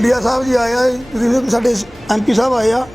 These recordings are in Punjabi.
ਇੰਡੀਆ ਸਾਹਿਬ ਜੀ ਆਏ ਆ ਜੀ, ਸਾਡੇ ਐਮਪੀ ਸਾਹਿਬ ਆਏ ਆ।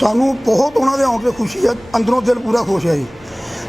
ਸਾਨੂੰ ਬਹੁਤ ਉਹਨਾਂ ਦੇ ਆਉਣ ਤੇ ਖੁਸ਼ੀ ਆ ਅੰਦਰੋਂ ਦਿਲ ਪੂਰਾ ਖੁਸ਼ ਆ ਜੀ।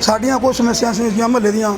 ਸਾਡੀਆਂ ਕੁਝ ਸਮੱਸਿਆ ਸੀਗੀਆਂ ਮਹੱਲੇ ਦੀਆਂ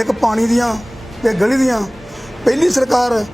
ਇੱਕ ਪਾਣੀ ਦੀਆਂ ਤੇ ਗਲੀ ਦੀਆਂ। ਪਹਿਲੀ ਸਰਕਾਰ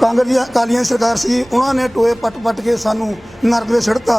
ਕਾਂਗਰਸ ਦੀ ਅਕਾਲੀਆਂ ਦੀ ਸਰਕਾਰ ਸੀ ਉਹਨਾਂ ਨੇ ਟੋਏ ਪੱਟ ਪੱਟ ਕੇ ਸਾਨੂੰ ਨਰਕ ਦੇ ਸੜਤਾ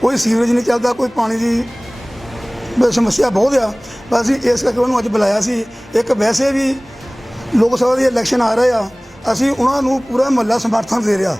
ਕੋਈ ਸੀਵਰੇਜ ਨਹੀਂ ਚੱਲਦਾ ਕੋਈ ਪਾਣੀ ਦੀ ਸਮੱਸਿਆ ਬਹੁਤ ਆ। ਬਸ ਅਸੀਂ ਇਸ ਕਰਕੇ ਉਹਨੂੰ ਅੱਜ ਬੁਲਾਇਆ ਸੀ। ਇੱਕ ਵੈਸੇ ਵੀ ਲੋਕ ਸਭਾ ਦੀ ਇਲੈਕਸ਼ਨ ਆ ਰਹੇ ਆ। ਅਸੀਂ ਉਹਨਾਂ ਨੂੰ ਪੂਰਾ ਮਹੱਲਾ ਸਮਰਥਨ ਦੇ ਰਿਹਾ।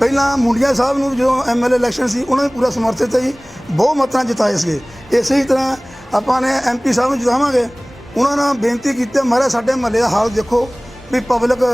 ਪਹਿਲਾਂ ਮੁੰਡਿਆ ਸਾਹਿਬ ਨੂੰ ਜਦੋਂ ਐਮਐਲਏ ਇਲੈਕਸ਼ਨ ਸੀ, ਉਹਨਾਂ ਨੇ ਪੂਰਾ ਸਮਰਥਿਤ ਸੀ ਬਹੁਤ ਮਤਾਂ ਜਿਤਾਏ ਸੀਗੇ। ਇਸੇ ਹੀ ਤਰ੍ਹਾਂ ਆਪਾਂ ਨੇ ਐਮਪੀ ਸਾਹਿਬ ਨੂੰ ਜਿਤਾਵਾਂਗੇ। ਉਹਨਾਂ ਨਾਲ ਬੇਨਤੀ ਕੀਤੀ ਮਹਾਰਾਜ ਸਾਡੇ ਮਹੱਲੇ ਦਾ ਹਾਲ ਦੇਖੋ ਵੀ ਪਬਲਿਕ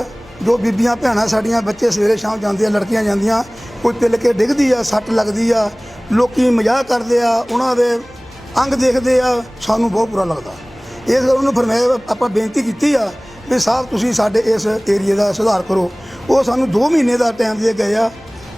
ਜੋ ਬੀਬੀਆਂ ਭੈਣਾਂ ਸਾਡੀਆਂ ਬੱਚੇ ਸਵੇਰੇ ਸ਼ਾਮ ਜਾਂਦੀਆਂ, ਲੜਕੀਆਂ ਜਾਂਦੀਆਂ, ਕੋਈ ਤਿਲ ਕੇ ਡਿੱਗਦੀ ਆ, ਸੱਟ ਲੱਗਦੀ ਆ, ਲੋਕੀ ਮਜ਼ਾਕ ਕਰਦੇ ਆ, ਉਹਨਾਂ ਦੇ ਅੰਗ ਦੇਖਦੇ ਆ, ਸਾਨੂੰ ਬਹੁਤ ਬੁਰਾ ਲੱਗਦਾ। ਇਸ ਗੱਲ ਉਹਨੂੰ ਫਰਮਾਇਆ ਆਪਾਂ ਬੇਨਤੀ ਕੀਤੀ ਆ ਵੀ ਸਾਹਿਬ ਤੁਸੀਂ ਸਾਡੇ ਇਸ ਏਰੀਏ ਦਾ ਸੁਧਾਰ ਕਰੋ। ਉਹ ਸਾਨੂੰ 2 ਮਹੀਨੇ ਦਾ ਟਾਈਮ ਦੇ ਗਏ ਆ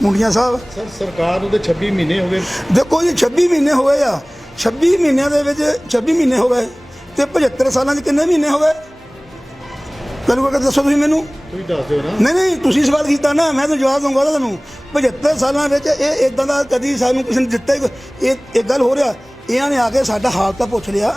ਮੁੰਡੀਆਂ ਸਾਹਿਬ। ਸਰ ਸਰਕਾਰ ਨੂੰ ਤੇ 26 ਮਹੀਨੇ ਹੋ ਗਏ। ਦੇਖੋ ਜੀ 26 ਮਹੀਨੇ ਹੋਏ ਆ। 26 ਮਹੀਨਿਆਂ ਦੇ ਵਿੱਚ 26 ਮਹੀਨੇ ਹੋ ਗਏ ਤੇ 75 ਸਾਲਾਂ 'ਚ ਕਿੰਨੇ ਮਹੀਨੇ ਹੋ ਗਏ? ਮੈਨੂੰ ਕਹਿੰਦੇ ਦੱਸੋ ਤੁਸੀਂ ਮੈਨੂੰ। ਤੁਸੀਂ ਦੱਸ ਦਿਓ ਨਾ। ਨਹੀਂ ਨਹੀਂ ਤੁਸੀਂ ਸਵਾਲ ਕੀਤਾ ਨਾ ਮੈਂ ਤਾਂ ਜਵਾਬ ਦਊਂਗਾ ਤੁਹਾਨੂੰ। 75 ਸਾਲਾਂ ਵਿੱਚ ਇਹ ਇਦਾਂ ਦਾ ਕਦੀ ਸਾਨੂੰ ਕਿਸੇ ਨੇ ਦਿੱਤਾ ਹੀ ਇਹ ਇੱਕ ਗੱਲ ਹੋ ਰਿਹਾ। ਇਹਨਾਂ ਨੇ ਆ ਕੇ ਸਾਡਾ ਹਾਲ ਤਾਂ ਪੁੱਛ ਲਿਆ।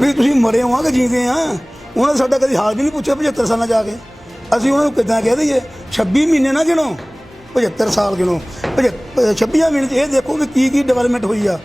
ਵੀ ਤੁਸੀਂ ਮਰੇ ਹੋ ਆ ਕਿ ਜੀਂਦੇ ਆ। ਉਹਨਾਂ ਨੇ ਸਾਡਾ ਕਦੀ ਹਾਲ ਵੀ ਨਹੀਂ ਪੁੱਛਿਆ 75 ਸਾਲਾਂ ਜਾ ਕੇ। ਅਸੀਂ ਉਹਨਾਂ ਨੂੰ ਕਿੱਦਾਂ ਕਹਿ ਦਈਏ 26 ਮਹੀਨੇ ਨਾ ਗਿਣੋ 75 ਸਾਲ ਗਿਣੋ। 26 ਮਹੀਨੇ ਇਹ ਦੇਖੋ ਵੀ ਕੀ ਕੀ ਡਿਵੈਲਪਮੈਂਟ ਹੋਈ ਆ।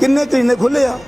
ਕਿੰਨੇ ਕਲੀਨੇ ਖੁੱਲੇ ਆ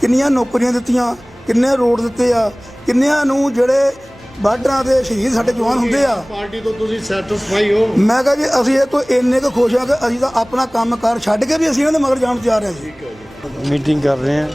ਕਿੰਨੀਆਂ ਨੌਕਰੀਆਂ ਦਿੱਤੀਆਂ ਕਿੰਨੇ ਰੋਡ ਦਿੱਤੇ ਆ ਕਿੰਨਿਆਂ ਨੂੰ ਜਿਹੜੇ ਬਾਰਡਰਾਂ ਦੇ ਸ਼ਹੀਦ ਸਾਡੇ ਜਵਾਨ ਹੁੰਦੇ ਆ। ਪਾਰਟੀ ਤੋਂ ਤੁਸੀਂ ਸੈਟੀਸਫਾਈ ਹੋ? ਮੈਂ ਕਹਾਂ ਜੀ ਅਸੀਂ ਇਹ ਤੋਂ ਇੰਨੇ ਕੁ ਖੁਸ਼ ਹਾਂ ਕਿ ਅਸੀਂ ਤਾਂ ਆਪਣਾ ਕੰਮ ਕਾਰ ਛੱਡ ਕੇ ਵੀ ਅਸੀਂ ਇਹਨਾਂ ਦੇ ਮਗਰ ਜਾਣ ਜਾ ਰਹੇ ਹਾਂ ਜੀ। ਮੀਟਿੰਗ ਕਰ ਰਹੇ ਹਾਂ।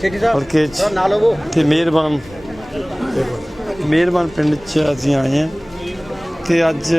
ਸਿੱਧੀ ਸਾਹਿਬ ਨਾਲ ਹੋਵੋ। ਤੇ ਮਿਹਰਬਾਨ। ਮਿਹਰਬਾਨ ਪਿੰਡ 'ਚ ਅਸੀਂ ਆਏ ਹਾਂ ਤੇ ਅੱਜ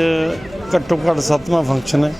ਘੱਟੋ ਘੱਟ ਸੱਤਵਾਂ ਫੰਕਸ਼ਨ ਹੈ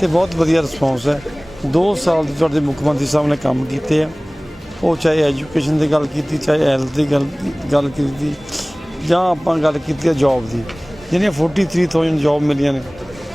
ਤੇ ਬਹੁਤ ਵਧੀਆ ਰਿਸਪੌਂਸ ਹੈ। 2 ਸਾਲ ਦੇ ਤੁਹਾਡੇ ਮੁੱਖ ਮੰਤਰੀ ਸਾਹਿਬ ਨੇ ਕੰਮ ਕੀਤੇ ਆ। ਉਹ ਚਾਹੇ ਐਜੂਕੇਸ਼ਨ ਦੀ ਗੱਲ ਕੀਤੀ, ਚਾਹੇ ਹੈਲਥ ਦੀ ਗੱਲ ਗੱਲ ਕੀਤੀ, ਜਾਂ ਆਪਾਂ ਗੱਲ ਕੀਤੀ ਹੈ ਜੌਬ ਦੀ। ਜਿਹੜੀਆਂ 43000 ਜੌਬ ਮਿਲੀਆਂ ਨੇ,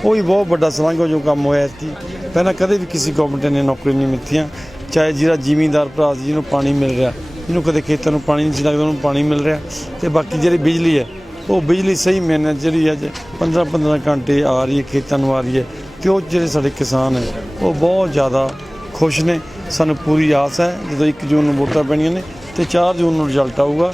ਉਹ ਵੀ ਬਹੁਤ ਵੱਡਾ ਸਲਾਘਾ ਜੋ ਕੰਮ ਹੋਇਆ ਸੀ ਪਹਿਲਾਂ ਕਦੇ ਵੀ ਕਿਸੇ ਗਵਰਨਮੈਂਟ ਨੇ ਨੌਕਰੀ ਨਹੀਂ ਮਿਲਤੀਆਂ ਚਾਹੇ ਜਿਹੜਾ ਜ਼ਿਮੀਂਦਾਰ ਭਰਾ ਸੀ, ਜਿਹਨੂੰ ਪਾਣੀ ਮਿਲ ਰਿਹਾ। ਜਿਹਨੂੰ ਕਦੇ ਖੇਤਾਂ ਨੂੰ ਪਾਣੀ ਨਹੀਂ ਸੀ ਲੱਗਦਾ ਉਹਨੂੰ ਪਾਣੀ ਮਿਲ ਰਿਹਾ। ਤੇ ਬਾਕੀ ਜਿਹੜੀ ਬਿਜਲੀ ਹੈ ਉਹ ਬਿਜਲੀ ਸਹੀ ਮਹੀਨੇ ਜਿਹੜੀ ਅੱਜ 15 15 ਘੰਟੇ ਆ ਰਹੀ ਹੈ ਖੇਤਾਂ ਨੂੰ ਆ ਰਹੀ ਹੈ। ਤੇ ਉਹ ਜਿਹੜੇ ਸਾਡੇ ਕਿਸਾਨ ਹੈ ਉਹ ਬਹੁਤ ਜ਼ਿਆਦਾ ਖੁਸ਼ ਨੇ। ਸਾਨੂੰ ਪੂਰੀ ਆਸ ਹੈ ਜਦੋਂ 1 ਜੂਨ ਨੂੰ ਵੋਟਾਂ ਪੈਣੀਆਂ ਨੇ ਤੇ 4 ਜੂਨ ਨੂੰ ਰਿਜ਼ਲਟ ਆਊਗਾ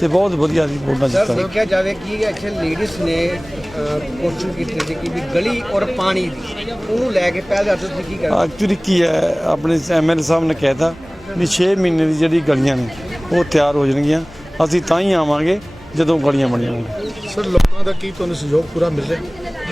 ਤੇ ਬਹੁਤ ਵਧੀਆ ਅਸੀਂ ਵੋਟਾਂ ਸਰ ਜਿੱਤਾਂਗੇ ਦੇਖਿਆ ਜਾਵੇ ਕਿ ਇੱਥੇ ਲੇਡੀਜ਼ ਨੇ ਕੁਐਸਚਨ ਕੀਤੇ ਸੀ ਕਿ ਵੀ ਗਲੀ ਔਰ ਪਾਣੀ ਦੀ ਉਹਨੂੰ ਲੈ ਕੇ ਪਹਿਲਾਂ ਤੁਸੀਂ ਕੀ ਕਰਨਾ ਐਕਚੁਅਲੀ ਕੀ ਹੈ ਆਪਣੇ ਐਮਐਲਏ ਸਾਹਿਬ ਨੇ ਕਹਿਤਾ ਵੀ 6 ਮਹੀਨੇ ਦੀ ਜਿਹੜੀ ਗਲੀਆਂ ਨੇ ਉਹ ਤਿਆਰ ਹੋ ਜਾਣਗੀਆਂ। ਅਸੀਂ ਤਾਂ ਹੀ ਆਵਾਂਗੇ ਜਦੋਂ ਗਲੀਆਂ ਬਣੀਆਂ ਸਰ ਲੋਕਾਂ ਦਾ ਕੀ ਤੁਹਾਨੂੰ ਸਹਿਯੋਗ ਪੂਰਾ ਮਿਲ ਰਿਹਾ?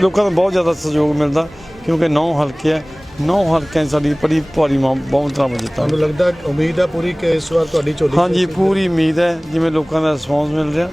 ਲੋਕਾਂ ਦਾ ਬਹੁਤ ਜ਼ਿਆਦਾ ਸਹਿਯੋਗ ਮਿਲਦਾ ਕਿਉਂਕਿ ਨੌ ਹਲਕੇ ਹੈ ਨੌ ਹਲਕਿਆਂ 'ਚ ਸਾਡੀ ਬੜੀ ਭਾਰੀ ਬਹੁਤ ਤਰ੍ਹਾਂ ਜਿੱਤਾਂ। ਤੁਹਾਨੂੰ ਲੱਗਦਾ ਉਮੀਦ ਹੈ ਪੂਰੀ ਕਿ ਇਸ ਵਾਰ ਤੁਹਾਡੀ ਝੋਲੀ ਹਾਂਜੀ ਪੂਰੀ ਉਮੀਦ ਹੈ ਜਿਵੇਂ ਲੋਕਾਂ ਦਾ ਰਿਸਪੌਂਸ ਮਿਲ ਰਿਹਾ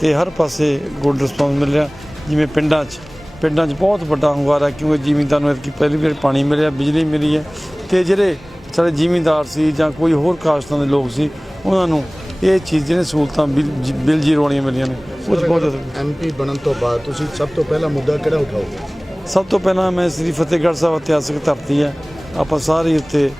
ਤੇ ਹਰ ਪਾਸੇ ਗੁੱਡ ਰਿਸਪੌਂਸ ਮਿਲ ਰਿਹਾ। ਜਿਵੇਂ ਪਿੰਡਾਂ 'ਚ ਪਿੰਡਾਂ 'ਚ ਬਹੁਤ ਵੱਡਾ ਹੁੰਗਾਰਾ ਕਿਉਂਕਿ ਜ਼ਿਮੀਂਦਾਰ ਨੂੰ ਐਤਕੀ ਪਹਿਲੀ ਵਾਰ ਪਾਣੀ ਮਿਲਿਆ ਬਿਜਲੀ ਮਿਲੀ ਹੈ ਤੇ ਜਿਹੜੇ ਸਾਡੇ ਜ਼ਿਮੀਂਦਾਰ ਸੀ ਜਾਂ ਕੋਈ ਹੋਰ ਕਾਸਤਾਂ ਦੇ ਲੋਕ ਸੀ ਉਹਨਾਂ ਨੂੰ ਇਹ ਚੀਜ਼ ਜਿਹੜੇ ਸਹੂਲਤਾਂ ਬਿਲ ਜੀਰੋ ਵਾਲੀਆਂ ਮਿਲੀਆਂ ਨੇ 'ਚ ਬਹੁਤ ਐਮਪੀ ਬਣਨ ਤੋਂ ਬਾਅਦ ਤੁਸੀਂ ਸਭ ਤੋਂ ਪਹਿਲਾ ਮੁੱਦਾ ਕਿਹੜਾ ਉਠਾਓਗੇ? ਸਭ ਤੋਂ ਪਹਿਲਾਂ ਮੈਂ ਸ੍ਰੀ ਫਤਿਹਗੜ੍ਹ ਸਾਹਿਬ ਇਤਿਹਾਸਕ ਧਰਤੀ ਹੈ। ਆਪਾਂ ਸਾਰੇ ਉੱਤੇ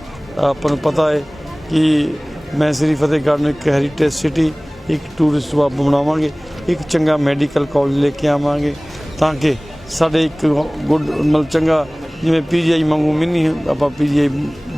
ਆਪਾਂ ਨੂੰ ਪਤਾ ਹੈ ਕਿ ਮੈਂ ਸ੍ਰੀ ਫਤਿਹਗੜ੍ਹ ਨੂੰ ਇੱਕ ਹੈਰੀਟੇਜ ਸਿਟੀ ਇੱਕ ਟੂਰਿਸਟ ਹੱਬ ਬਣਾਵਾਂਗੇ ਇੱਕ ਚੰਗਾ ਮੈਡੀਕਲ ਕਾਲਜ ਲੈ ਕੇ ਆਵਾਂਗੇ ਤਾਂ ਕਿ ਸਾਡੇ ਇੱਕ ਗੁੱਡ ਮਤਲਬ ਚੰਗਾ ਜਿਵੇਂ ਪੀਜੀਆਈ ਮੰਗੂ ਮਿੰਨੀ ਆਪਾਂ ਪੀਜੀਆਈ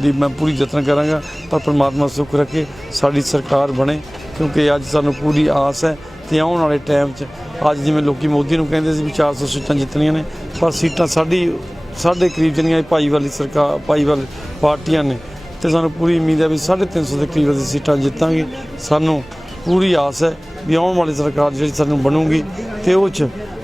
ਦੀ ਮੈਂ ਪੂਰੀ ਯਤਨ ਕਰਾਂਗਾ, ਪਰ ਪਰਮਾਤਮਾ ਸੁੱਖ ਰੱਖੇ, ਸਾਡੀ ਸਰਕਾਰ ਬਣੇ, ਕਿਉਂਕਿ ਅੱਜ ਸਾਨੂੰ ਪੂਰੀ ਆਸ ਹੈ ਤੇ ਆਉਣ ਵਾਲੇ ਟਾਈਮ 'ਚ, ਅੱਜ ਜਿਵੇਂ ਲੋਕੀ ਮੋਦੀ ਨੂੰ ਕਹਿੰਦੇ ਸੀ ਵੀ 400 ਸੀਟਾਂ ਜਿੱਤਣੀਆਂ ਨੇ, ਪਰ ਸੀਟਾਂ ਸਾਡੀ, ਸਾਡੇ ਕਰੀਬ ਜਿਹੜੀਆਂ ਇਹ ਭਾਈਵਾਲੀ ਸਰਕਾਰ ਭਾਈਵਾਲ ਪਾਰਟੀਆਂ ਨੇ, ਤੇ ਸਾਨੂੰ ਪੂਰੀ ਉਮੀਦ ਹੈ ਵੀ 350 ਦੇ ਕਰੀਬ ਅਸੀਂ ਸੀਟਾਂ ਜਿੱਤਾਂਗੇ, ਸਾਨੂੰ ਪੂਰੀ ਆਸ ਹੈ ਵੀ ਆਉਣ ਵਾਲੀ ਸਰਕਾਰ ਜਿਹੜੀ ਸਾਨੂੰ ਬਣੂਗੀ, ਤੇ ਉਹ 'ਚ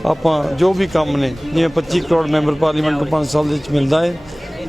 ਆਪਾਂ ਜੋ ਵੀ ਕੰਮ ਨੇ, ਜਿਵੇਂ 25 ਕਰੋੜ ਮੈਂਬਰ ਪਾਰਲੀਮੈਂਟ ਨੂੰ 5 ਸਾਲ ਦੇ ਵਿੱਚ ਮਿਲਦਾ ਹੈ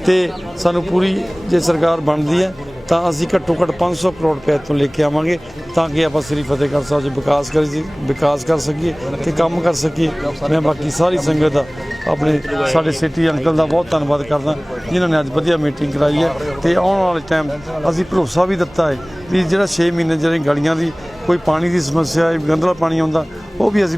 ਤੇ ਸਾਨੂੰ ਪੂਰੀ ਜੇ ਸਰਕਾਰ ਬਣਦੀ ਹੈ ਤਾਂ ਅਸੀਂ ਘੱਟੋ ਘੱਟ 500 ਕਰੋੜ ਰੁਪਏ ਤੋਂ ਲੈ ਕੇ ਆਵਾਂਗੇ ਤਾਂ ਕਿ ਆਪਾਂ ਸ੍ਰੀ ਫਤਿਹਗੜ੍ਹ ਸਾਹਿਬ 'ਚ ਵਿਕਾਸ ਕਰ ਜੀ, ਵਿਕਾਸ ਕਰ ਸਕੀਏ ਤੇ ਕੰਮ ਕਰ ਸਕੀਏ। ਮੈਂ ਬਾਕੀ ਸਾਰੀ ਸੰਗਤ ਦਾ ਆਪਣੇ ਸਾਡੇ ਸਿਟੀ ਅੰਕਲ ਦਾ ਬਹੁਤ ਧੰਨਵਾਦ ਕਰਦਾ, ਜਿਨ੍ਹਾਂ ਨੇ ਅੱਜ ਵਧੀਆ ਮੀਟਿੰਗ ਕਰਾਈ ਹੈ ਤੇ ਆਉਣ ਵਾਲੇ ਟਾਈਮ ਅਸੀਂ ਭਰੋਸਾ ਵੀ ਦਿੱਤਾ ਹੈ ਵੀ ਜਿਹੜਾ 6 ਮਹੀਨੇ ਜਿਹੜੇ ਗਲੀਆਂ ਦੀ ਕੋਈ ਪਾਣੀ ਦੀ ਸਮੱਸਿਆ ਹੈ ਗੰਦਲਾ ਪਾਣੀ ਆਉਂਦਾ ਉਹ ਵੀ ਅਸੀਂ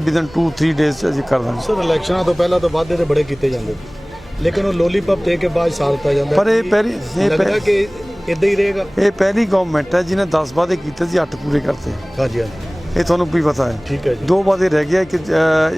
ਵਿਦਨ 2 3 ਡੇਜ਼ 'ਚ ਅਸੀਂ ਕਰ ਦਾਂਗੇ। ਸਰ ਇਲੈਕਸ਼ਨਾਂ ਤੋਂ ਪਹਿਲਾਂ ਤਾਂ ਵਾਅਦੇ ਤੇ ਬੜੇ ਕੀਤੇ ਜਾਂਦੇ ਸੀ। ਲੇਕਿਨ ਉਹ ਲੋਲੀਪੌਪ ਦੇ ਕੇ ਬਾਅਦ ਸਾਲ ਦਿੱਤਾ ਜਾਂਦਾ ਪਰ ਇਹ ਪਹਿਲੀ ਇਹ ਲੱਗਦਾ ਪਹਿ- ਕਿ ਇਦਾਂ ਹੀ ਰਹੇਗਾ। ਇਹ ਪਹਿਲੀ ਗਵਰਨਮੈਂਟ ਹੈ ਜਿਹਨੇ 10 ਵਾਅਦੇ ਕੀਤੇ ਸੀ 8 ਪੂਰੇ ਕਰਤੇ। ਹਾਂਜੀ ਹਾਂਜੀ। ਇਹ ਤੁਹਾਨੂੰ ਵੀ ਪਤਾ ਹੈ। ਠੀਕ ਹੈ ਜੀ। ਦੋ ਵਾਅਦੇ ਰਹਿ ਗਏ ਕਿ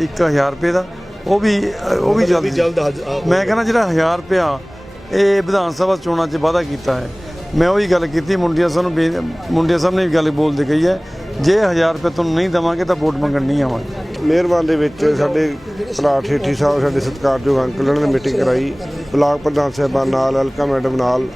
1000 ਰੁਪਏ ਦਾ। ਉਹ ਵੀ ਉਹ ਵੀ ਜਲਦੀ। ਜਲਦ ਹੱਜ- ਆ- ਮੈਂ ਕਹਿੰਦਾ ਜਿਹੜਾ 1000 ਰੁਪਇਆ ਇਹ ਵਿਧਾਨ ਸਭਾ ਚੋਣਾਂ 'ਚ ਵਾਅਦਾ ਕੀਤਾ ਹੈ। ਮੈਂ ਉਹੀ ਗੱਲ ਕੀਤੀ ਮੁੰਡਿਆ ਸਾਹਿਬ ਨੂੰ ਬੇ- ਮੁੰਡਿਆ ਸਾਹਿਬ ਨੇ ਵੀ ਗੱਲ ਬੋਲਦੇ ਕਹੀ ਹੈ ਜੇ 1000 ਰੁਪਏ ਤੁਹਾਨੂੰ ਨਹੀਂ ਦੇਵਾਂਗੇ ਤਾਂ ਵੋਟ ਮੰਗਣ ਨਹੀਂ ਆਵਾਂਗੇ। ਮਿਹਰਬਾਨ ਦੇ ਵਿੱਚ ਸਾਡੇ ਭਰਾ ਠੇਠੀ ਸਾਹਿਬ ਸਾਡੇ ਸਤਿਕਾਰਯੋਗ ਅੰਕਲ ਉਹਨਾਂ ਨੇ ਮੀਟਿੰਗ ਕਰਾਈ। ਬਲਾਕ ਪ੍ਰਧਾਨ ਸਾਹਿਬਾਨ ਨਾਲ ਅਲਕਾ ਮੈਡਮ ਨਾਲ।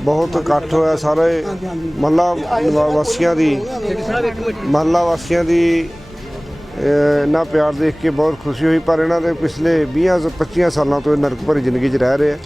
ਬਹੁਤ ਇਕੱਠ ਹੋਇਆ ਸਾਰੇ ਮਹੱਲਾ ਵਾਸੀਆਂ ਦੀ ਮਹੱਲਾ ਵਾਸੀਆਂ ਦੀ ਅਹ, ਇੰਨਾ ਪਿਆਰ ਦੇਖ ਕੇ ਬਹੁਤ ਖੁਸ਼ੀ ਹੋਈ। ਪਰ ਇਹਨਾਂ ਦੇ ਪਿਛਲੇ 20 ਤੋਂ 25 ਸਾਲਾਂ ਤੋਂ ਇਹ ਨਰਕ ਭਰੀ ਜ਼ਿੰਦਗੀ 'ਚ ਰਹਿ ਰਹੇ ਆ।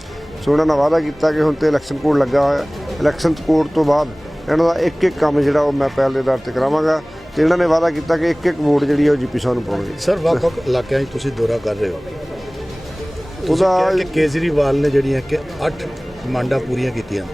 ਸੋ ਉਹਨਾਂ ਨੇ ਵਾਅਦਾ ਕੀਤਾ ਕਿ ਹੁਣ ਤੇ ਇਲੈਕਸ਼ਨ ਕੋਡ ਲੱਗਾ ਹੋਇਆ। ਇਲੈਕਸ਼ਨ ਕੋਡ ਤੋਂ ਬਾਅਦ ਇਹਨਾਂ ਦਾ ਇੱਕ ਇੱਕ ਕੰਮ ਜਿਹੜਾ ਉਹ ਮੈਂ ਪਹਿਲ ਦੇ ਤੇ ਕਰਾਵਾਂਗਾ ਤੇ ਇਹਨਾਂ ਨੇ ਵਾਅਦਾ ਕੀਤਾ ਕਿ ਇੱਕ ਇੱਕ ਵੋਟ ਜਿਹੜੀ ਉਹ ਜੀਪੀ ਸਾਹਿਬ ਨੂੰ ਪਾਉਣਗੇ। ਸਰ ਵੱਖ ਵੱਖ ਇਲਾਕਿਆਂ 'ਚ ਤੁਸੀਂ ਦੌਰਾ ਕਰ ਰਹੇ ਹੋ। ਉਹਦਾ- ਕਿ ਕੇਜਰੀਵਾਲ ਨੇ ਜਿਹੜੀਆਂ ਕਿ 8 ਡਿਮਾਂਡਾਂ ਪੂਰੀਆਂ ਕੀਤੀਆਂ।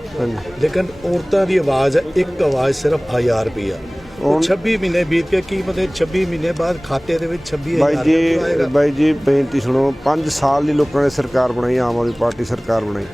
ਲੇਕਿਨ ਔਰਤਾਂ ਦੀ ਆਵਾਜ਼ ਇੱਕ ਆਵਾਜ਼ ਸਿਰਫ 1000 ਰੁਪਇਆ ਉਹ 26 ਮਹੀਨੇ ਬੀਤ ਕੇ ਕੀ ਮਤਲਬ 26 ਮਹੀਨੇ ਬਾਅਦ ਖਾਤੇ ਦੇ ਵਿੱਚ 26000 ਬਾਈ ਰੁਪਇਆ ਜੀ ਆਏਗਾ। ਬਾਈ ਜੀ ਬੇਨਤੀ ਸੁਣੋ 5 ਸਾਲ ਦੀ ਲੋਕਾਂ ਨੇ ਸਰਕਾਰ ਬਣਾਈ ਆਮ ਆਦਮੀ ਪਾਰਟੀ ਸਰਕਾਰ ਬਣਾਈ।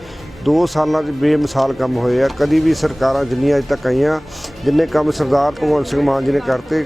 2 ਸਾਲਾਂ 'ਚ ਬੇਮਿਸਾਲ ਕੰਮ ਹੋਏ ਆ। ਕਦੀ ਵੀ ਸਰਕਾਰਾਂ ਜਿੰਨੀਆਂ ਅਜ ਤੱਕ ਆਈਆਂ, ਜਿੰਨੇ ਕੰਮ ਸਰਦਾਰ ਭਗਵੰਤ ਸਿੰਘ ਮਾਨ ਜੀ ਨੇ ਕਰਤੇ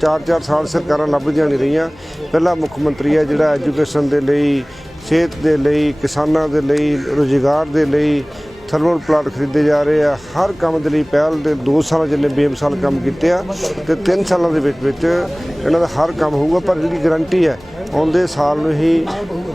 4-4 ਸਾਲ ਸਰਕਾਰਾਂ ਲੱਭਦੀਆਂ ਨਹੀਂ ਰਹੀਆਂ। ਪਹਿਲਾ ਮੁੱਖ ਮੰਤਰੀ ਹੈ ਜਿਹੜਾ ਐਜੂਕੇਸ਼ਨ ਦੇ ਲਈ, ਸਿਹਤ ਦੇ ਲਈ, ਕਿਸਾਨਾਂ ਦੇ ਲਈ, ਰੁਜ਼ਗਾਰ ਦੇ ਲਈ ਥਰਮਲ ਪਲਾਂਟ ਖਰੀਦੇ ਜਾ ਰਹੇ ਆ। ਹਰ ਕੰਮ ਦੇ ਲਈ ਪਹਿਲ ਦੇ 2 ਸਾਲਾਂ ਜਿੰਨੇ ਬੇਮਿਸਾਲ ਕੰਮ ਕੀਤੇ ਆ ਤੇ 3 ਸਾਲਾਂ ਦੇ ਵਿੱਚ ਵਿੱਚ ਇਹਨਾਂ ਦਾ ਹਰ ਕੰਮ ਹੋਊਗਾ। ਪਰ ਜਿਹੜੀ ਗਾਰੰਟੀ ਹੈ, ਆਉਂਦੇ ਸਾਲ ਨੂੰ ਹੀ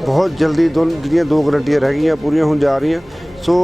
ਬਹੁਤ ਜਲਦੀ ਦੋ ਜਿਹੜੀਆਂ ਦੋ ਗਾਰੰਟੀਆਂ ਰਹਿ ਗਈਆਂ, ਪੂਰੀਆਂ ਹੋਣ ਜਾ ਰਹੀਆਂ। ਸੋ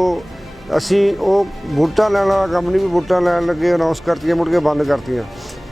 ਅਸੀਂ ਉਹ ਵੋਟਾਂ ਲੈਣ ਵਾਲਾ ਕੰਮ ਨਹੀਂ ਵੀ ਵੋਟਾਂ ਲੈਣ ਲੱਗੇ ਅਨਾਉਂਸ ਕਰਤੀਆਂ, ਮੁੜ ਕੇ ਬੰਦ ਕਰਤੀਆਂ।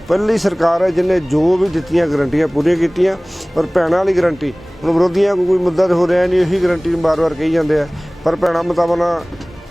ਪਹਿਲੀ ਸਰਕਾਰ ਹੈ ਜਿਹਨੇ ਜੋ ਵੀ ਦਿੱਤੀਆਂ ਗਰੰਟੀਆਂ ਪੂਰੀਆਂ ਕੀਤੀਆਂ, ਪਰ ਭੈਣਾਂ ਵਾਲੀ ਗਰੰਟੀ, ਹੁਣ ਵਿਰੋਧੀਆਂ ਕੋਲ ਕੋਈ ਮੁੱਦਾ ਤਾਂ ਹੋ ਰਿਹਾ ਨਹੀਂ, ਉਹੀ ਗਰੰਟੀ ਨੂੰ ਬਾਰ-ਬਾਰ ਕਹੀ ਜਾਂਦੇ ਆ। ਪਰ ਭੈਣਾਂ ਮੁਤਾਬਕ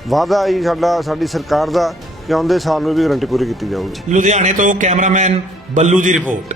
ਵਾਅਦਾ ਹੀ ਸਾਡਾ, ਸਾਡੀ ਸਰਕਾਰ ਦਾ, ਕਿ ਆਉਂਦੇ ਸਾਲ ਨੂੰ ਵੀ ਗਰੰਟੀ ਪੂਰੀ ਕੀਤੀ ਜਾਊਗੀ। ਲੁਧਿਆਣੇ ਤੋਂ ਕੈਮਰਾਮੈਨ ਬੱਲੂ ਦੀ ਰਿਪੋਰਟ।